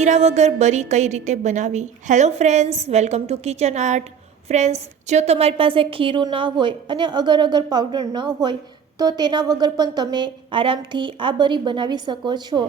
ખીરા વગર બરી કઈ રીતે બનાવી? Hello friends welcome to kitchen art friends જો તમારી પાસે ખીરું ન હોય અને અગર અગર પાવડર ન હોય, તો તેના વગર પણ તમે આરામથી આ બરી બનાવી શકો છો.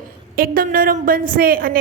એકદમ નરમ બનશે અને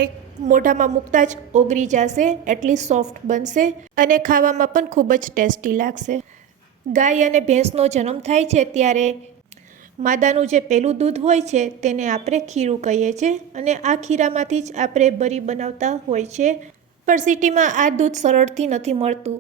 મોઢામાં મૂકતા જ ઓગળી જશે, એટલી સોફ્ટ બનશે અને ખાવામાં પણ ખૂબ જ ટેસ્ટી લાગશે. ગાય અને ભેંસનો જન્મ થાય છે ત્યારે માદાનું જે પેલું દૂધ હોય છે તેને આપણે ખીરું કહીએ છીએ અને આ ખીરામાંથી જ આપણે બરી બનાવતા હોય છે. પણ સિટીમાં આ દૂધ સરળથી નથી મળતું.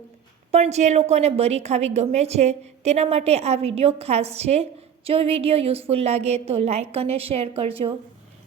પણ જે લોકોને બરી ખાવી ગમે છે તેના માટે આ વીડિયો ખાસ છે. જો વીડિયો યુઝફુલ લાગે તો લાઇક અને શેર કરજો.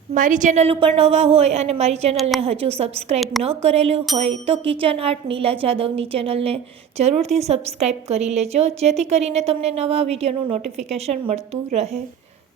મારી ચેનલ ઉપર નવા હોય અને મારી ચેનલને હજુ સબસ્ક્રાઈબ ન કરેલું હોય તો કિચન આર્ટ નીલા જાદવની ચેનલને જરૂરથી સબસ્ક્રાઈબ કરી લેજો, જેથી કરીને તમને નવા વિડીયોનું નોટિફિકેશન મળતું રહે.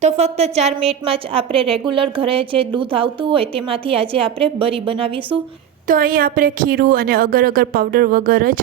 તો ફક્ત ચાર મિનિટમાં જ આપણે રેગ્યુલર ઘરે જે દૂધ આવતું હોય તેમાંથી આજે આપણે બરી બનાવીશું. તો અહીં આપણે ખીરું અને અગર અગર પાવડર વગર જ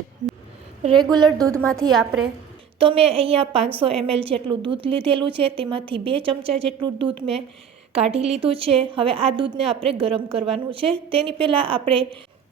રેગ્યુલર દૂધમાંથી આપણે તો મેં અહીંયા પાંચસો એમએલ જેટલું દૂધ લીધેલું છે, તેમાંથી બે ચમચા જેટલું દૂધ મેં કાઢી લીધું છે. હવે આ દૂધને આપણે ગરમ કરવાનું છે. તેની પહેલાં આપણે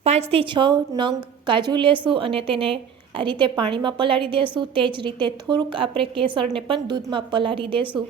પાંચથી છ નંગ કાજુ લેશું અને તેને આ રીતે પાણીમાં પલાળી દેશું. તે જ રીતે થોડુંક આપણે કેસરને પણ દૂધમાં પલાળી દેશું.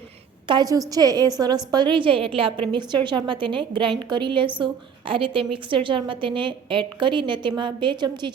કાજુ છે એ સરસ પલળી જાય એટલે આપણે મિક્સર જારમાં તેને ગ્રાઇન્ડ કરી લેશું. આ રીતે મિક્સર જારમાં તેને એડ કરીને તેમાં બે ચમચી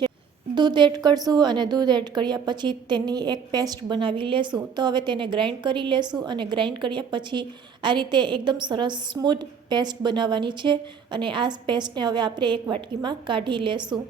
દૂધ એડ કરશું અને દૂધ એડ કર્યા પછી તેની એક પેસ્ટ બનાવી લેશું. તો હવે તેને ગ્રાઇન્ડ કરી લેશું અને ગ્રાઇન્ડ કર્યા પછી આ રીતે એકદમ સરસ સ્મૂથ પેસ્ટ બનાવવાની છે અને આ પેસ્ટને હવે આપણે એક વાટકીમાં કાઢી લેશું.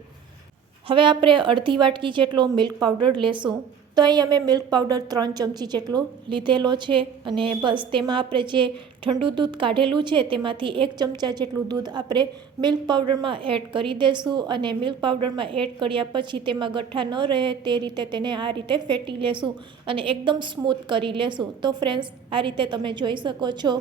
હવે આપણે અડધી વાટકી જેટલો મિલ્ક પાવડર લેશું. તો અહીં અમે મિલ્ક પાવડર ત્રણ ચમચી જેટલો લીધેલો છે અને બસ તેમાં આપણે જે ઠંડુ દૂધ કાઢેલું છે તેમાંથી એક ચમચા જેટલું દૂધ આપણે મિલ્ક પાવડરમાં એડ કરી દઈશું અને મિલ્ક પાવડરમાં એડ કર્યા પછી તેમાં ગઠ્ઠા ન રહે તે રીતે તેને આ રીતે ફેટી લેશું અને એકદમ સ્મૂથ કરી લેશું. તો ફ્રેન્ડ્સ આ રીતે તમે જોઈ શકો છો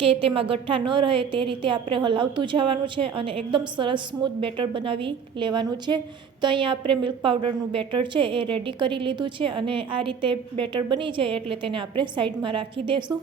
કે તેમાં ગઠ્ઠા ન રહે તે રીતે આપણે હલાવતું જવાનું છે અને એકદમ સરસ સ્મૂથ બેટર બનાવી લેવાનું છે. તો અહીંયા આપણે મિલ્ક પાવડરનું બેટર છે એ રેડી કરી લીધું છે અને આ રીતે બેટર બની જાય એટલે તેને આપણે સાઈડમાં રાખી દઈશું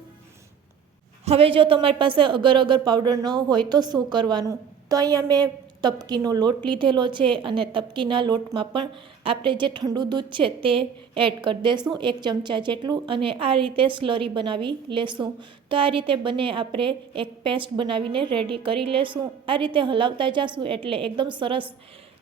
હવે જો તમારી પાસે અગર અગર પાવડર ન હોય તો શું કરવાનું? તો અહીંયા મેં તપકીનો લોટ લીધેલો છે અને તપકીના લોટમાં પણ આપણે જે ઠંડુ દૂધ છે તે એડ કરી દઈશું એક ચમચા જેટલું અને આ રીતે સ્લરી બનાવી લેશું. તો આ રીતે બને આપણે એક પેસ્ટ બનાવીને રેડી કરી લેશું. આ રીતે હલાવતા જશું એટલે એકદમ સરસ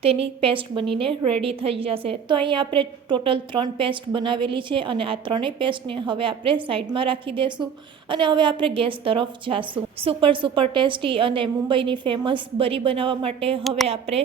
તેની પેસ્ટ બનીને રેડી થઈ જશે. તો અહીં આપણે ટોટલ ત્રણ પેસ્ટ બનાવેલી છે અને આ ત્રણેય પેસ્ટને હવે આપણે સાઈડમાં રાખી દઈશું અને હવે આપણે ગેસ તરફ જાશું. સુપર સુપર ટેસ્ટી અને મુંબઈની ફેમસ બરી બનાવવા માટે હવે આપણે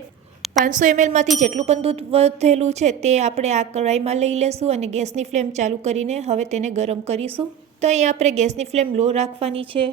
પાંચસો એમએલમાંથી જેટલું પણ દૂધ વધેલું છે તે આપણે આ કઢાઈમાં લઈ લેશું અને ગેસની ફ્લેમ ચાલુ કરીને હવે તેને ગરમ કરીશું. તો અહીં આપણે ગેસની ફ્લેમ લો રાખવાની છે.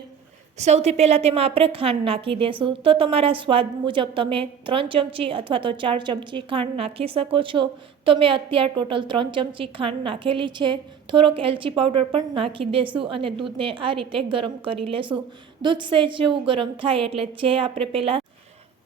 સૌથી પહેલાં તેમાં આપણે ખાંડ નાખી દઈશું તો તમારા સ્વાદ મુજબ તમે ત્રણ ચમચી અથવા તો ચાર ચમચી ખાંડ નાખી શકો છો. તો મેં અત્યારે ટોટલ ત્રણ ચમચી ખાંડ નાખેલી છે. થોડોક એલચી પાવડર પણ નાખી દઈશું અને દૂધને આ રીતે ગરમ કરી લેશું. દૂધ સહેજ જેવું ગરમ થાય એટલે જે આપણે પહેલાં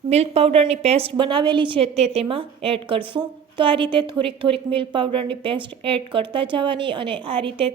મિલ્ક પાવડરની પેસ્ટ બનાવેલી છે તે તેમાં એડ કરશું. તો આ રીતે થોડીક થોડીક મિલ્ક પાવડરની પેસ્ટ એડ કરતા જવાની અને આ રીતે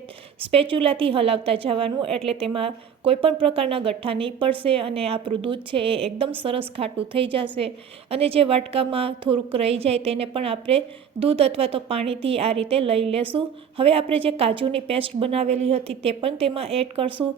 સ્પેચ્યુલાથી હલાવતા જવાનું એટલે તેમાં કોઈપણ પ્રકારના ગઠ્ઠા નહીં પડશે અને આપણું દૂધ છે એ એકદમ સરસ ખાટું થઈ જશે. અને જે વાટકામાં થોડુંક રહી જાય તેને પણ આપણે દૂધ અથવા તો પાણીથી આ રીતે લઈ લેશું. હવે આપણે જે કાજુની પેસ્ટ બનાવેલી હતી તે પણ તેમાં એડ કરશું.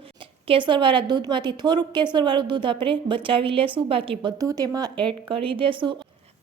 કેસરવાળા દૂધમાંથી થોડુંક કેસરવાળું દૂધ આપણે બચાવી લેશું. બાકી બધું તેમાં એડ કરી દેશું.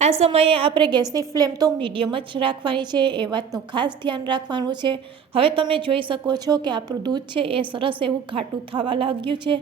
આ સમયે આપણે ગેસની ફ્લેમ તો મીડિયમ જ રાખવાની છે, એ વાતનું ખાસ ધ્યાન રાખવાનું છે. હવે તમે જોઈ શકો છો કે આપણું દૂધ છે એ સરસ એવું ઘાટું થવા લાગ્યું છે.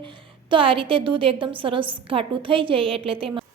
તો આ રીતે દૂધ એકદમ સરસ ઘાટું થઈ જાય એટલે તેમાં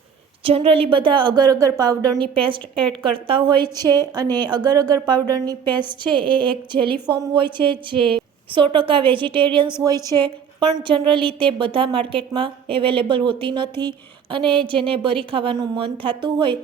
જનરલી બધા અગર અગર પાવડરની પેસ્ટ એડ કરતા હોય છે અને અગર અગર પાવડરની પેસ્ટ છે એ એક જેલી ફોર્મ હોય છે, જે સો ટકા વેજીટેરિયન્સ હોય છે. પણ જનરલી તે બધા માર્કેટમાં અવેલેબલ હોતી નથી અને જેને બરી ખાવાનું મન થતું હોય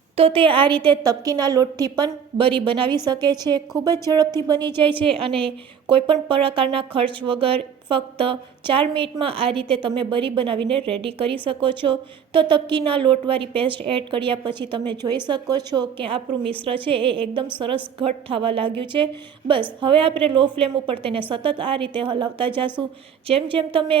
તો તે આ રીતે તપકીના લોટથી પણ બરી બનાવી શકે છે. ખૂબ જ ઝડપથી બની જાય છે અને કોઈપણ પ્રકારના ખર્ચ વગર ફક્ત ચાર મિનિટમાં આ રીતે તમે બરી બનાવીને રેડી કરી શકો છો. તો તપકીના લોટવાળી પેસ્ટ એડ કર્યા પછી તમે જોઈ શકો છો કે આપણું મિશ્ર છે એ એકદમ સરસ ઘટ થવા લાગ્યું છે. બસ, હવે આપણે લો ફ્લેમ ઉપર તેને સતત આ રીતે હલાવતા જાશું. જેમ જેમ તમે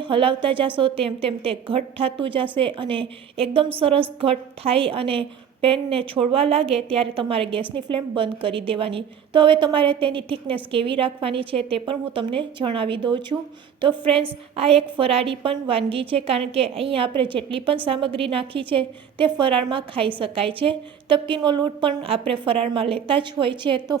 હલાવતા જાશો તેમ તેમ તે ઘટ થતું જશે અને એકદમ સરસ ઘટ થાય અને પેનને છોડવા લાગે ત્યારે તમારે ગેસની ફ્લેમ બંધ કરી દેવાની. તો હવે તમારે તેની થિકનેસ કેવી રાખવાની છે તે પણ હું તમને જણાવી દઉં છું. તો ફ્રેન્ડ્સ, આ એક ફરાળી પણ વાનગી છે કારણ કે અહીં આપણે જેટલી પણ સામગ્રી નાખી છે તે ફરાળમાં ખાઈ શકાય છે. તપકીનો લોટ પણ આપણે ફરાળમાં લેતા જ હોય છે. તો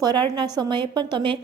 ફરાળના સમયે પણ તમે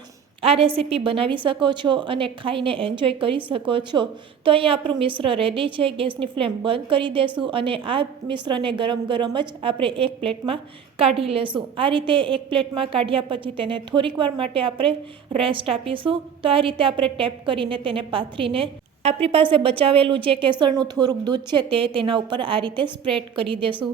આ રેસીપી બનાવી શકો છો અને ખાઈને એન્જોય કરી શકો છો. તો અહીં આપણું મિશ્ર રેડી છે. ગેસની ફ્લેમ બંધ કરી દેશું અને આ મિશ્રને ગરમ ગરમ જ આપણે એક પ્લેટમાં કાઢી લેશું. આ રીતે એક પ્લેટમાં કાઢ્યા પછી તેને થોડીક વાર માટે આપણે રેસ્ટ આપીશું. તો આ રીતે આપણે ટેપ કરીને તેને પાથરીને આપણી પાસે બચાવેલું જે કેસરનું થોડુંક દૂધ છે તે તેના ઉપર આ રીતે સ્પ્રેડ કરી દેશું.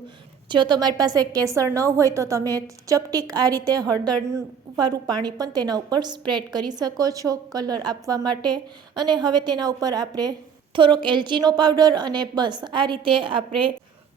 જો તમારી પાસે કેસર ન હોય તો તમે ચપટીક આ રીતે હળદરવાળું પાણી પણ તેના ઉપર સ્પ્રેડ કરી શકો છો કલર આપવા માટે. અને હવે તેના ઉપર આપણે થોડોક એલચીનો પાવડર અને બસ આ રીતે આપણે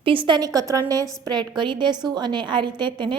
પિસ્તાની કતરણને સ્પ્રેડ કરી દેશું અને આ રીતે તેને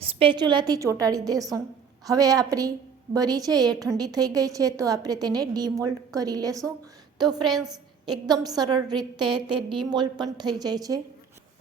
સ્પેચ્યુલાથી ચોંટાડી દેશું. હવે આપણી બરી છે એ ઠંડી થઈ ગઈ છે તો આપણે તેને ડીમોલ્ડ કરી લેશું. તો ફ્રેન્ડ્સ, એકદમ સરળ રીતે તે ડીમોલ્ડ પણ થઈ જાય છે.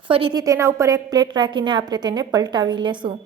ફરીથી તેના ઉપર એક પ્લેટ રાખીને આપણે તેને પલટાવી લેશું.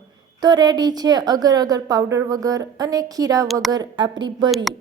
તો રેડી છે અગર અગર પાવડર વગર અને ખીરા વગર આપણી ભરી.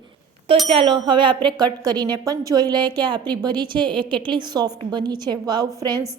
તો ચાલો હવે આપણે કટ કરીને પણ જોઈ લઈએ કે આપણી ભરી છે એ કેટલી સોફ્ટ બની છે. વાવ ફ્રેન્ડ્સ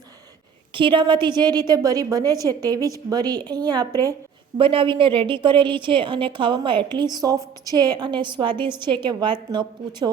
ખીરામાંથી જે રીતે બરી બને છે તેવી જ બરી અહીંયા આપણે બનાવીને રેડી કરેલી છે અને ખાવામાં એટલી સોફ્ટ છે અને સ્વાદિષ્ટ છે કે વાત ન પૂછો.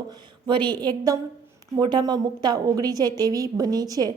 વરી એકદમ મોઢામાં મૂકતા ઓગળી જાય તેવી બની છે.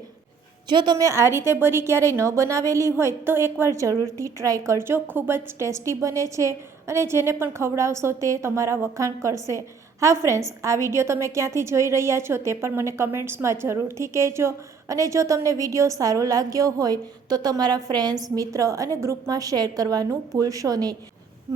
જો તમે આ રીતે બરી ક્યારેય ન બનાવેલી હોય, તો એકવાર જરૂરથી ટ્રાય કરજો. ખૂબ જ ટેસ્ટી બને છે અને જેને પણ ખવડાવશો તે તમારા વખાણ કરશે. હા ફ્રેન્ડ્સ આ વીડિયો તમે ક્યાંથી જોઈ રહ્યા છો તે પણ મને કમેન્ટ્સમાં જરૂરથી કહેજો. અને જો તમને વીડિયો સારો લાગ્યો હોય, તો તમારા ફ્રેન્ડ્સ મિત્ર અને ગ્રુપમાં શેર કરવાનું ભૂલશો નહીં.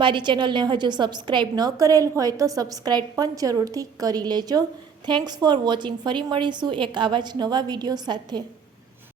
મારી ચેનલને હજુ સબસ્ક્રાઈબ ન કરેલ હોય, તો સબસ્ક્રાઈબ પણ જરૂરથી કરી લેજો. થેન્ક્સ ફોર વોચિંગ ફરી મળીશું એક આવા જ નવા વીડિયો સાથે.